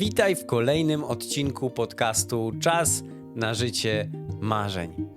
Witaj w kolejnym odcinku podcastu Czas na życie marzeń.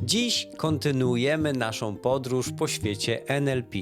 Dziś kontynuujemy naszą podróż po świecie NLP.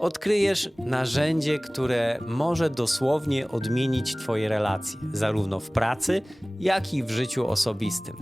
Odkryjesz narzędzie, które może dosłownie odmienić Twoje relacje, zarówno w pracy, jak i w życiu osobistym.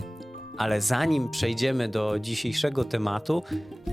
Ale zanim przejdziemy do dzisiejszego tematu,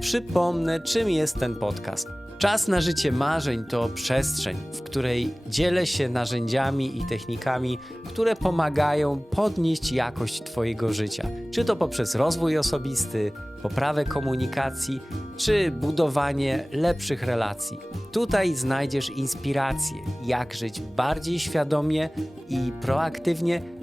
przypomnę, czym jest ten podcast. Czas na życie marzeń to przestrzeń, w której dzielę się narzędziami i technikami, które pomagają podnieść jakość Twojego życia. Czy to poprzez rozwój osobisty, poprawę komunikacji, czy budowanie lepszych relacji. Tutaj znajdziesz inspirację, jak żyć bardziej świadomie i proaktywnie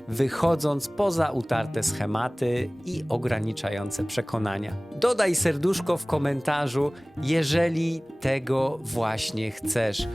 wychodząc poza utarte schematy i ograniczające przekonania. Dodaj serduszko w komentarzu, jeżeli tego właśnie chcesz.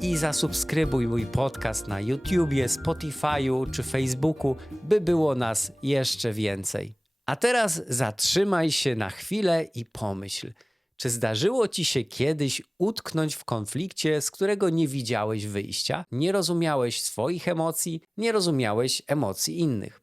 I zasubskrybuj mój podcast na YouTubie, Spotify'u czy Facebooku, by było nas jeszcze więcej. A teraz zatrzymaj się na chwilę i pomyśl – czy zdarzyło ci się kiedyś utknąć w konflikcie, z którego nie widziałeś wyjścia, nie rozumiałeś swoich emocji, nie rozumiałeś emocji innych?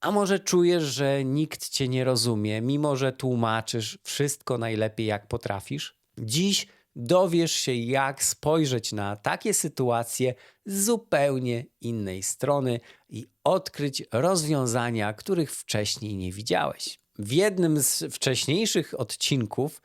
A może czujesz, że nikt cię nie rozumie, mimo że tłumaczysz wszystko najlepiej jak potrafisz? Dziś dowiesz się, jak spojrzeć na takie sytuacje z zupełnie innej strony i odkryć rozwiązania, których wcześniej nie widziałeś. W jednym z wcześniejszych odcinków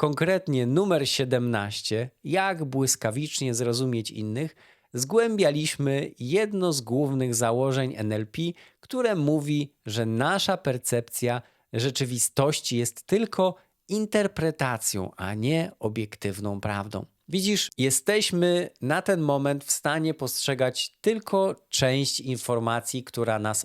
konkretnie numer 17, jak błyskawicznie zrozumieć innych, zgłębialiśmy jedno z głównych założeń NLP, które mówi, że nasza percepcja rzeczywistości jest tylko interpretacją, a nie obiektywną prawdą. Widzisz, jesteśmy na ten moment w stanie postrzegać tylko część informacji, która nas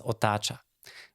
otacza.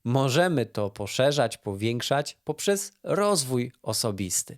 Możemy to poszerzać, powiększać poprzez rozwój osobisty.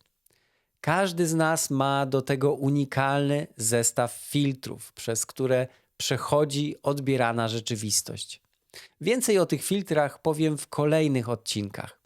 Każdy z nas ma do tego unikalny zestaw filtrów, przez które przechodzi odbierana rzeczywistość. Więcej o tych filtrach powiem w kolejnych odcinkach.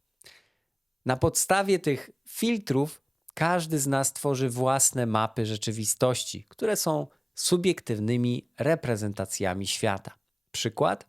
Na podstawie tych filtrów każdy z nas tworzy własne mapy rzeczywistości, które są subiektywnymi reprezentacjami świata. Przykład?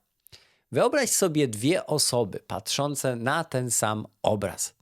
Wyobraź sobie dwie osoby patrzące na ten sam obraz.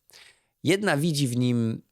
Jedna widzi w nim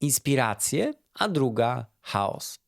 inspirację, a druga chaos.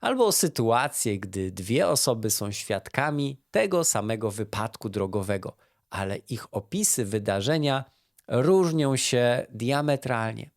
Albo sytuację, gdy dwie osoby są świadkami tego samego wypadku drogowego, ale ich opisy wydarzenia różnią się diametralnie.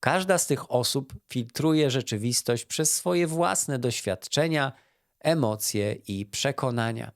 Każda z tych osób filtruje rzeczywistość przez swoje własne doświadczenia, emocje i przekonania.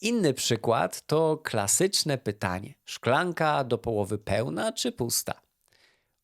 Inny przykład to klasyczne pytanie: szklanka do połowy pełna czy pusta?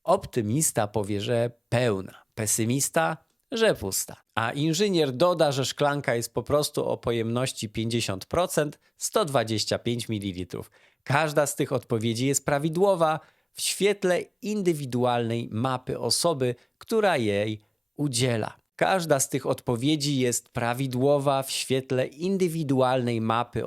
Optymista powie, że pełna, pesymista, że pusta. A inżynier doda, że szklanka jest po prostu o pojemności 50%, 125 ml. Każda z tych odpowiedzi jest prawidłowa w świetle indywidualnej mapy osoby, która jej udziela. Każda z tych odpowiedzi jest prawidłowa w świetle indywidualnej mapy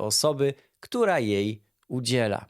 osoby, która jej udziela.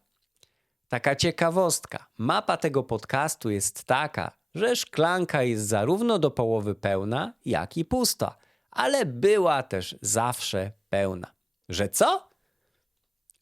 Taka ciekawostka. Mapa tego podcastu jest taka, że szklanka jest zarówno do połowy pełna, jak i pusta, ale była też zawsze pełna. Że co?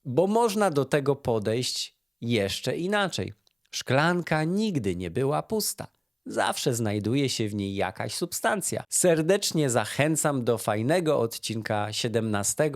Bo można do tego podejść jeszcze inaczej. Szklanka nigdy nie była pusta. Zawsze znajduje się w niej jakaś substancja. Serdecznie zachęcam do fajnego odcinka 17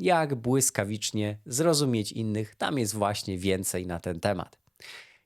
jak błyskawicznie zrozumieć innych. Tam jest właśnie więcej na ten temat.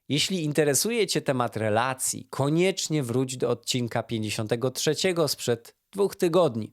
Jeśli interesuje Cię temat relacji, koniecznie wróć do odcinka 53 sprzed dwóch tygodni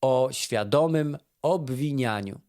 o świadomym obwinianiu.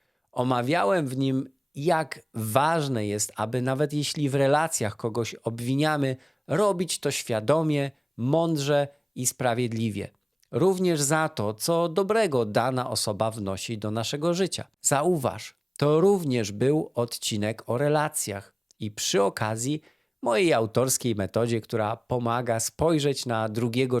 Omawiałem w nim, jak ważne jest, aby nawet jeśli w relacjach kogoś obwiniamy, robić to świadomie, mądrze i sprawiedliwie również za to, co dobrego dana osoba wnosi do naszego życia. Zauważ, to również był odcinek o relacjach i przy okazji mojej autorskiej metodzie, która pomaga spojrzeć na drugiego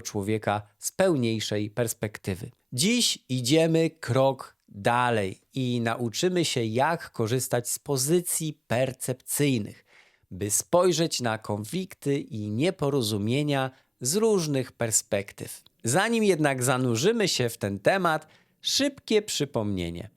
człowieka z pełniejszej perspektywy. Dziś idziemy krok dalej i nauczymy się, jak korzystać z pozycji percepcyjnych, by spojrzeć na konflikty i nieporozumienia z różnych perspektyw. Zanim jednak zanurzymy się w ten temat, szybkie przypomnienie.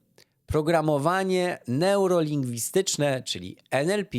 Programowanie neurolingwistyczne, czyli NLP,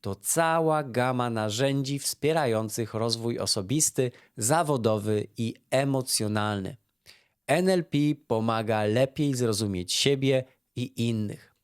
to cała gama narzędzi wspierających rozwój osobisty, zawodowy i emocjonalny. NLP pomaga lepiej zrozumieć siebie i innych,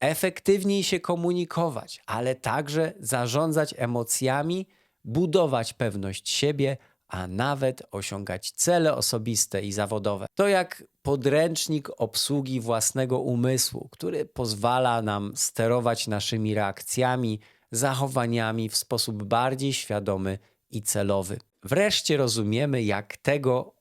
efektywniej się komunikować, ale także zarządzać emocjami, budować pewność siebie, a nawet osiągać cele osobiste i zawodowe. To jak podręcznik obsługi własnego umysłu, który pozwala nam sterować naszymi reakcjami, zachowaniami w sposób bardziej świadomy i celowy. Wreszcie rozumiemy, jak tego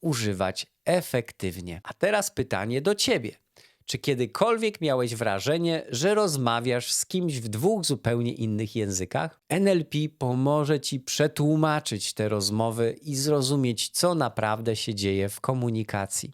używać efektywnie. A teraz pytanie do ciebie. Czy kiedykolwiek miałeś wrażenie, że rozmawiasz z kimś w dwóch zupełnie innych językach? NLP pomoże ci przetłumaczyć te rozmowy i zrozumieć, co naprawdę się dzieje w komunikacji.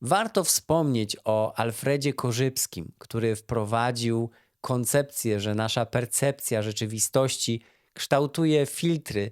Warto wspomnieć o Alfredzie Korzybskim, który wprowadził koncepcję, że nasza percepcja rzeczywistości kształtuje filtry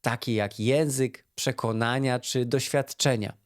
takie jak język, przekonania czy doświadczenia.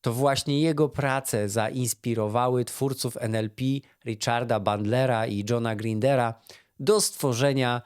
To właśnie jego prace zainspirowały twórców NLP Richarda Bandlera i Johna Grindera do stworzenia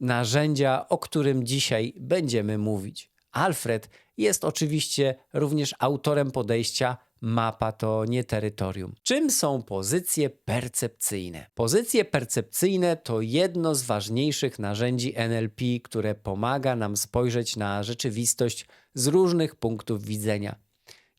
narzędzia, o którym dzisiaj będziemy mówić. Alfred jest oczywiście również autorem podejścia mapa to nie terytorium. Czym są pozycje percepcyjne? Pozycje percepcyjne to jedno z ważniejszych narzędzi NLP, które pomaga nam spojrzeć na rzeczywistość z różnych punktów widzenia.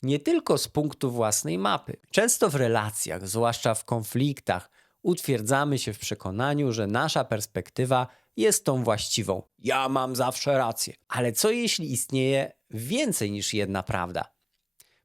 Nie tylko z punktu własnej mapy. Często w relacjach, zwłaszcza w konfliktach, utwierdzamy się w przekonaniu, że nasza perspektywa jest tą właściwą. Ja mam zawsze rację. Ale co jeśli istnieje więcej niż jedna prawda?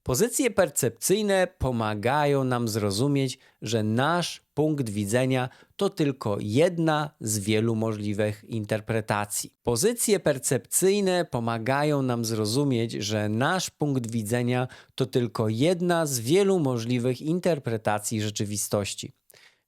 Pozycje percepcyjne pomagają nam zrozumieć, że nasz punkt widzenia to tylko jedna z wielu możliwych interpretacji. Pozycje percepcyjne pomagają nam zrozumieć, że nasz punkt widzenia to tylko jedna z wielu możliwych interpretacji rzeczywistości.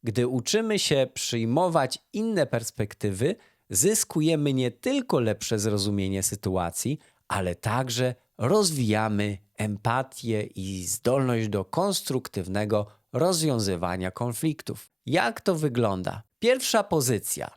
Gdy uczymy się przyjmować inne perspektywy, zyskujemy nie tylko lepsze zrozumienie sytuacji, ale także rozwijamy empatię i zdolność do konstruktywnego rozwiązywania konfliktów. Jak to wygląda? Pierwsza pozycja.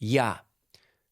Ja.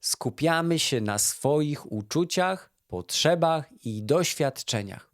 Skupiamy się na swoich uczuciach, potrzebach i doświadczeniach.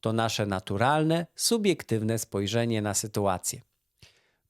To nasze naturalne, subiektywne spojrzenie na sytuację.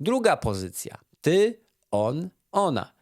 Druga pozycja. Ty, on, ona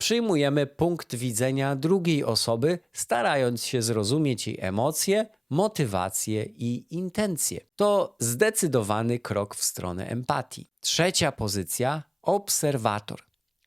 przyjmujemy punkt widzenia drugiej osoby, starając się zrozumieć jej emocje, motywacje i intencje. To zdecydowany krok w stronę empatii. Trzecia pozycja obserwator.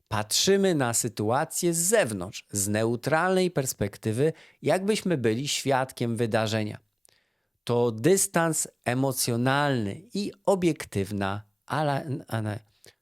Patrzymy na sytuację z zewnątrz, z neutralnej perspektywy, jakbyśmy byli świadkiem wydarzenia. To dystans emocjonalny i obiektywna, ale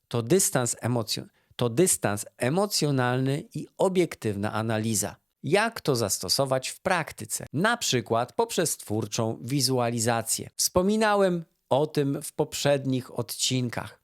to dystans emocjonalny to dystans emocjonalny i obiektywna analiza. Jak to zastosować w praktyce? Na przykład poprzez twórczą wizualizację. Wspominałem o tym w poprzednich odcinkach.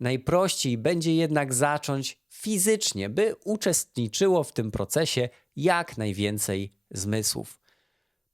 Najprościej będzie jednak zacząć fizycznie, by uczestniczyło w tym procesie jak najwięcej zmysłów.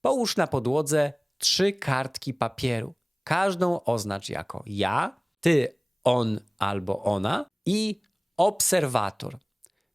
Połóż na podłodze trzy kartki papieru. Każdą oznacz jako ja, ty, on albo ona i obserwator.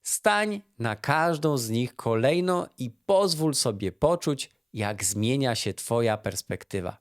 Stań na każdą z nich kolejno i pozwól sobie poczuć, jak zmienia się Twoja perspektywa.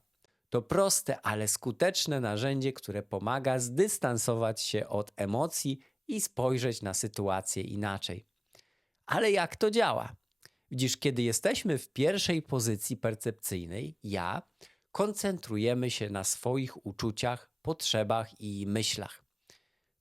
To proste, ale skuteczne narzędzie, które pomaga zdystansować się od emocji i spojrzeć na sytuację inaczej. Ale jak to działa? Widzisz, kiedy jesteśmy w pierwszej pozycji percepcyjnej, ja, koncentrujemy się na swoich uczuciach, potrzebach i myślach.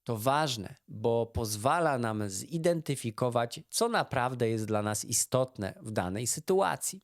To ważne, bo pozwala nam zidentyfikować, co naprawdę jest dla nas istotne w danej sytuacji.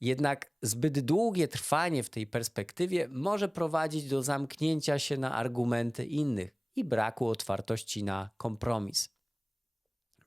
Jednak zbyt długie trwanie w tej perspektywie może prowadzić do zamknięcia się na argumenty innych i braku otwartości na kompromis.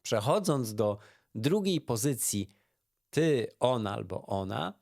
Przechodząc do drugiej pozycji, ty, on albo ona,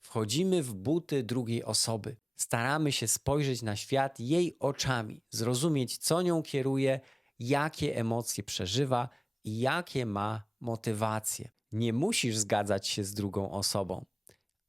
wchodzimy w buty drugiej osoby staramy się spojrzeć na świat jej oczami, zrozumieć, co nią kieruje, jakie emocje przeżywa i jakie ma motywacje. Nie musisz zgadzać się z drugą osobą,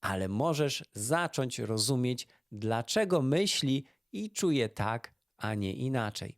ale możesz zacząć rozumieć, dlaczego myśli i czuje tak, a nie inaczej.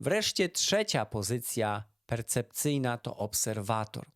Wreszcie trzecia pozycja percepcyjna to obserwator.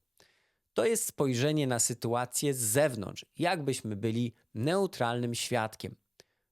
To jest spojrzenie na sytuację z zewnątrz, jakbyśmy byli neutralnym świadkiem.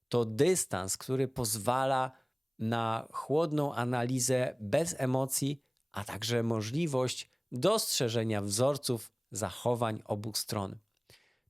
To dystans, który pozwala na chłodną analizę bez emocji, a także możliwość dostrzeżenia wzorców zachowań obu stron.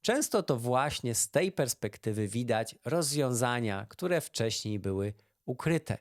Często to właśnie z tej perspektywy widać rozwiązania, które wcześniej były ukryte.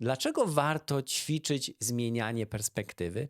Dlaczego warto ćwiczyć zmienianie perspektywy?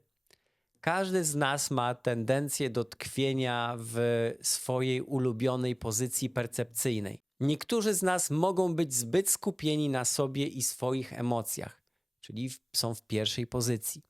Każdy z nas ma tendencję do tkwienia w swojej ulubionej pozycji percepcyjnej. Niektórzy z nas mogą być zbyt skupieni na sobie i swoich emocjach, czyli są w pierwszej pozycji.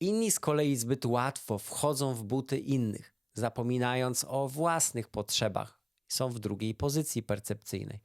Inni z kolei zbyt łatwo wchodzą w buty innych, zapominając o własnych potrzebach. Są w drugiej pozycji percepcyjnej.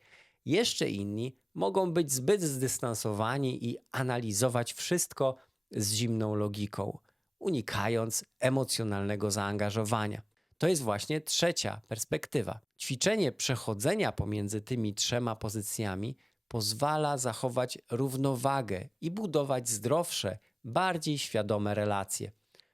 Jeszcze inni mogą być zbyt zdystansowani i analizować wszystko z zimną logiką, unikając emocjonalnego zaangażowania. To jest właśnie trzecia perspektywa. Ćwiczenie przechodzenia pomiędzy tymi trzema pozycjami pozwala zachować równowagę i budować zdrowsze, bardziej świadome relacje.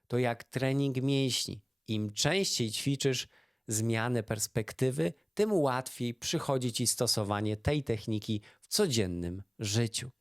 To jak trening mięśni. Im częściej ćwiczysz zmianę perspektywy, tym łatwiej przychodzi ci stosowanie tej techniki w codziennym życiu.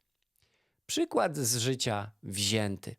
Przykład z życia wzięty.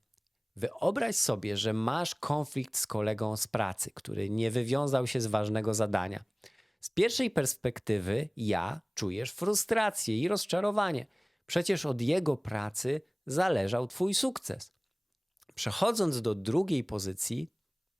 Wyobraź sobie, że masz konflikt z kolegą z pracy, który nie wywiązał się z ważnego zadania. Z pierwszej perspektywy ja czujesz frustrację i rozczarowanie. Przecież od jego pracy zależał twój sukces. Przechodząc do drugiej pozycji,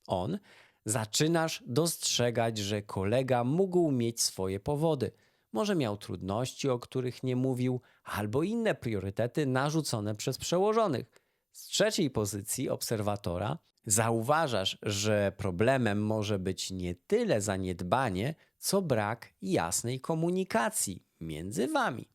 on, zaczynasz dostrzegać, że kolega mógł mieć swoje powody. Może miał trudności, o których nie mówił, albo inne priorytety narzucone przez przełożonych. Z trzeciej pozycji obserwatora zauważasz, że problemem może być nie tyle zaniedbanie, co brak jasnej komunikacji między wami.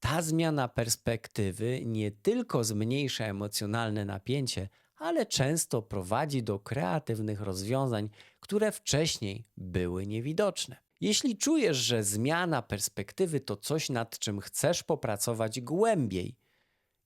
Ta zmiana perspektywy nie tylko zmniejsza emocjonalne napięcie, ale często prowadzi do kreatywnych rozwiązań, które wcześniej były niewidoczne. Jeśli czujesz, że zmiana perspektywy to coś, nad czym chcesz popracować głębiej,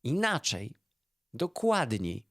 inaczej, dokładniej,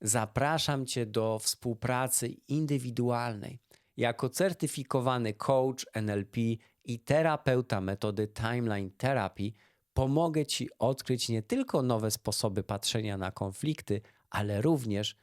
zapraszam Cię do współpracy indywidualnej. Jako certyfikowany coach NLP i terapeuta metody Timeline Therapy pomogę Ci odkryć nie tylko nowe sposoby patrzenia na konflikty, ale również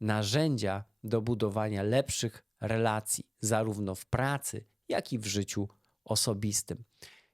narzędzia do budowania lepszych relacji, zarówno w pracy, jak i w życiu osobistym.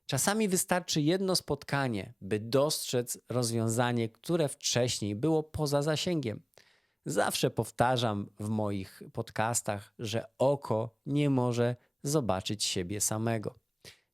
Czasami wystarczy jedno spotkanie, by dostrzec rozwiązanie, które wcześniej było poza zasięgiem. Zawsze powtarzam w moich podcastach, że oko nie może zobaczyć siebie samego.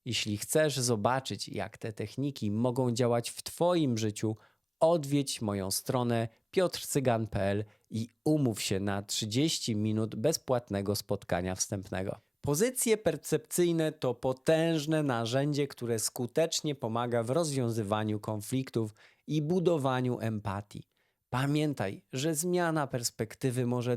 Jeśli chcesz zobaczyć, jak te techniki mogą działać w Twoim życiu, odwiedź moją stronę piotrcygan.pl i umów się na 30 minut bezpłatnego spotkania wstępnego. Pozycje percepcyjne to potężne narzędzie, które skutecznie pomaga w rozwiązywaniu konfliktów i budowaniu empatii. Pamiętaj, że zmiana perspektywy może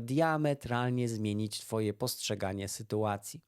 diametralnie zmienić Twoje postrzeganie sytuacji.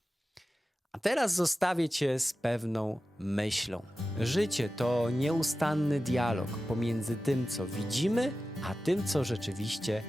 A teraz zostawię Cię z pewną myślą. Życie to nieustanny dialog pomiędzy tym, co widzimy, a tym, co rzeczywiście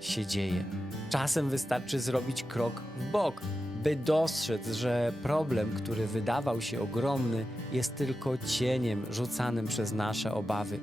się dzieje. Czasem wystarczy zrobić krok w bok, by dostrzec, że problem, który wydawał się ogromny, jest tylko cieniem rzucanym przez nasze obawy.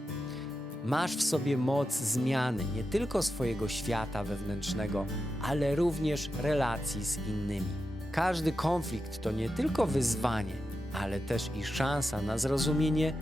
Masz w sobie moc zmiany nie tylko swojego świata wewnętrznego, ale również relacji z innymi. Każdy konflikt to nie tylko wyzwanie, ale też i szansa na zrozumienie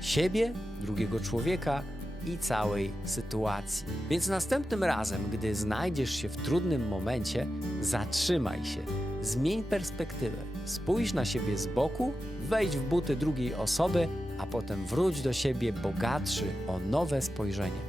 siebie, drugiego człowieka i całej sytuacji. Więc następnym razem, gdy znajdziesz się w trudnym momencie, zatrzymaj się, zmień perspektywę, spójrz na siebie z boku, wejdź w buty drugiej osoby, a potem wróć do siebie bogatszy o nowe spojrzenie.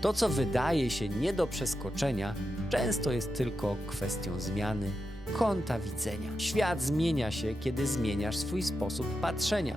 To, co wydaje się nie do przeskoczenia, często jest tylko kwestią zmiany kąta widzenia. Świat zmienia się, kiedy zmieniasz swój sposób patrzenia.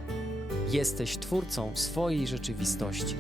Jesteś twórcą swojej rzeczywistości.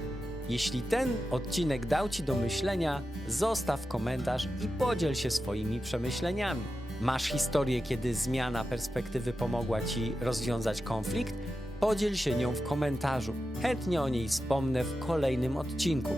Jeśli ten odcinek dał Ci do myślenia, zostaw komentarz i podziel się swoimi przemyśleniami. Masz historię, kiedy zmiana perspektywy pomogła Ci rozwiązać konflikt? Podziel się nią w komentarzu. Chętnie o niej wspomnę w kolejnym odcinku.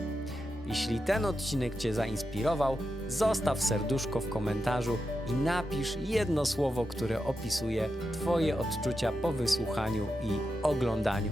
Jeśli ten odcinek Cię zainspirował, zostaw serduszko w komentarzu i napisz jedno słowo, które opisuje Twoje odczucia po wysłuchaniu i oglądaniu.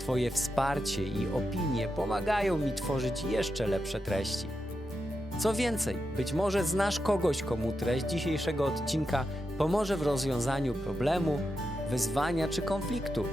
Twoje wsparcie i opinie pomagają mi tworzyć jeszcze lepsze treści. Co więcej, być może znasz kogoś, komu treść dzisiejszego odcinka pomoże w rozwiązaniu problemu, wyzwania czy konfliktu.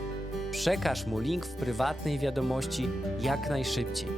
Przekaż mu link w prywatnej wiadomości jak najszybciej.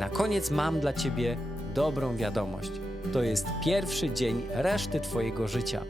Na koniec mam dla Ciebie dobrą wiadomość. To jest pierwszy dzień reszty Twojego życia.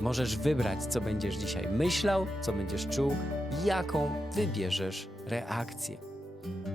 Możesz wybrać, co będziesz dzisiaj myślał, co będziesz czuł jaką wybierzesz reakcję.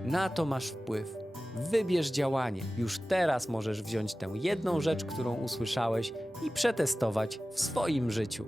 Na to masz wpływ. Wybierz działanie. Już teraz możesz wziąć tę jedną rzecz, którą usłyszałeś i przetestować w swoim życiu.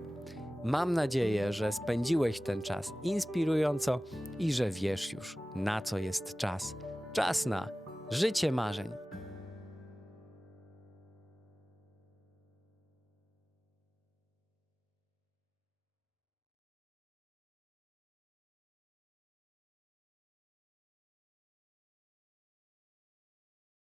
Mam nadzieję, że spędziłeś ten czas inspirująco i że wiesz już, na co jest czas. Czas na życie marzeń.